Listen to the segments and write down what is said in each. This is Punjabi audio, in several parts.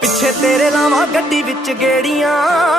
ਪਿੱਛੇ ਤੇਰੇ ਲਾਵਾਂ ਗੱਡੀ ਵਿੱਚ ਗੇੜੀਆਂ,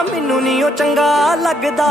ਮੈਨੂੰ ਨਹੀਂ ਉਹ ਚੰਗਾ ਲੱਗਦਾ।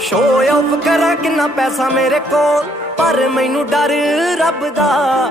ਸ਼ੋ ਆਫ ਕਰਾਂ ਕਿੰਨਾ ਪੈਸਾ ਮੇਰੇ ਕੋਲ, ਪਰ ਮੈਨੂੰ ਡਰ ਰੱਬ ਦਾ।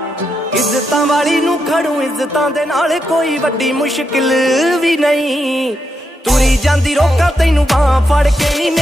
ਇੱਜ਼ਤਾਂ ਵਾਲੀ ਨੂੰ ਖੜੂ, ਇੱਜ਼ਤਾਂ ਦੇ ਨਾਲ ਕੋਈ ਵੱਡੀ ਮੁਸ਼ਕਿਲ ਵੀ ਨਹੀਂ। ਤੁਰੀ ਜਾਂਦੀ ਰੋਕਾਂ ਤੈਨੂੰ ਬਾਹ ਫੜ ਕੇ ਨਹੀਂ